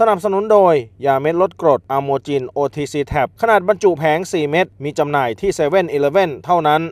สนับสนุนโดย ยาเม็ดลดกรดอะโมจิน OTC Tab ขนาดบรรจุแผง 4 เม็ดมีจำหน่ายที่7 e เ e ่ e อเท่านั้น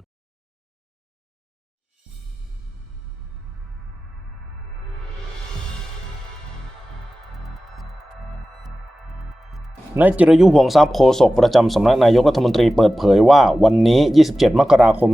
นายจิรยุห่วงทรัพย์โฆษกประจำสำนักนายกรัฐมนตรีเปิดเผยว่าวันนี้ 27 มกราคม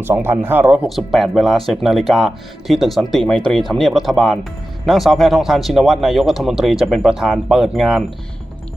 2568 เวลา 10 นาฬิกา ที่ตึกสันติไมตรีทำเนียบรัฐบาล นางสาวแพทองทานชินวัตรนายกรัฐมนตรีจะเป็นประธานเปิดงาน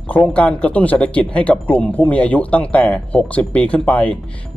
โครงการกระตุ้นเศรษฐกิจให้กับกลุ่มผู้มีอายุตั้งแต่ 60 ปีขึ้นไป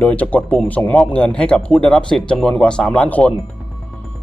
โดยจะกดปุ่มส่งมอบเงินให้กับผู้ได้รับสิทธิ์จำนวนกว่า 3 ล้านคน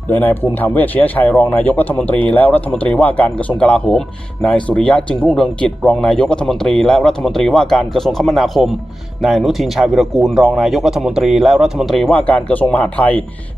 โดยนายภูมิธรรมเวชยชัยรองนายกรัฐมนตรีและรัฐมนตรีว่าการกระทรวงกลาโหม นายสุริยะจึงรุ่งเรืองกิจรองนายกรัฐมนตรีและรัฐมนตรีว่าการกระทรวงคมนาคม นายอนุทินชาญวิรกูลรองนายกรัฐมนตรีและรัฐมนตรีว่าการกระทรวงมหาดไทย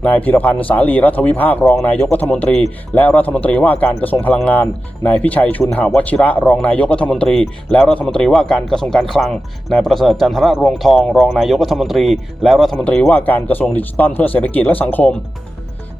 นายพิรพันธ์สาลีรัฐวิภาครองนายกรัฐมนตรี และรัฐมนตรีว่าการกระทรวงพลังงาน นายพิชัยชุนหาวชิระรองนายกรัฐมนตรี และรัฐมนตรีว่าการกระทรวงการคลัง นายประเสริฐจันทรรวงทอง รองนายกรัฐมนตรี และรัฐมนตรีว่าการกระทรวงดิจิทัลเพื่อเศรษฐกิจและสังคม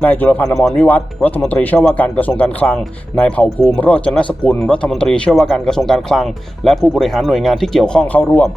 นายจุลพันธ์อมรวิวัฒน์รัฐมนตรีช่วยว่าการกระทรวงการคลัง นายเผ่าภูมิโรจนสกุล รัฐมนตรีช่วยว่าการกระทรวงการคลัง และผู้บริหารหน่วยงานที่เกี่ยวข้องเข้าร่วม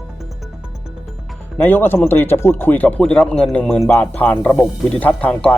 นายกรัฐมนตรีจะพูดคุยกับผู้ได้รับเงิน 10,000 บาทผ่านระบบวิดิทัศน์ทางไกล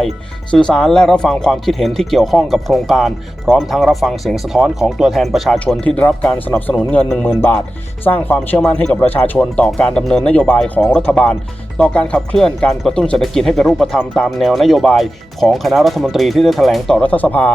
สื่อสารและรับฟังความคิดเห็นที่เกี่ยวข้องกับโครงการ พร้อมทั้งรับฟังเสียงสะท้อนของตัวแทนประชาชนที่ได้รับการสนับสนุนเงิน 10,000 บาท สร้างความเชื่อมั่นให้กับประชาชนต่อการดำเนินนโยบายของรัฐบาล ต่อการขับเคลื่อนการกระตุ้นเศรษฐกิจให้เป็นรูปธรรมตามแนวนโยบาย ของคณะรัฐมนตรีที่ได้แถลงต่อรัฐสภา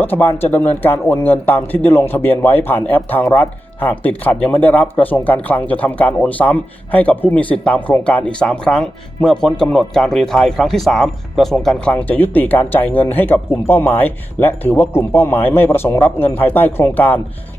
รัฐบาลจะดำเนินการโอนเงินตามที่ได้ลงทะเบียนไว้ผ่านแอปทางรัฐ หากติดขัดยังไม่ได้รับกระทรวงการคลังจะทำการโอนซ้ำให้กับผู้มีสิทธิตามโครงการอีก 3 ครั้ง เมื่อพ้นกำหนดการรีทายครั้งที่ 3 กระทรวงการคลังจะยุติการจ่ายเงินให้กับกลุ่มเป้าหมาย และถือว่ากลุ่มเป้าหมายไม่ประสงค์รับเงินภายใต้โครงการ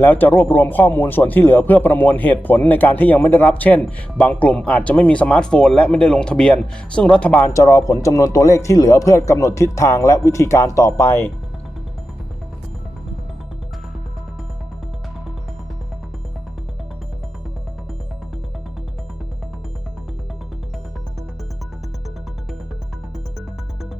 แล้วจะรวบรวมข้อมูลส่วนที่เหลือเพื่อประมวลเหตุผลในการที่ยังไม่ได้รับเช่น บางกลุ่มอาจจะไม่มีสมาร์ทโฟน และไม่ได้ลงทะเบียน ซึ่งรัฐบาลจะรอผลจำนวนตัวเลขที่เหลือเพื่อกำหนดทิศทางและวิธีการต่อไป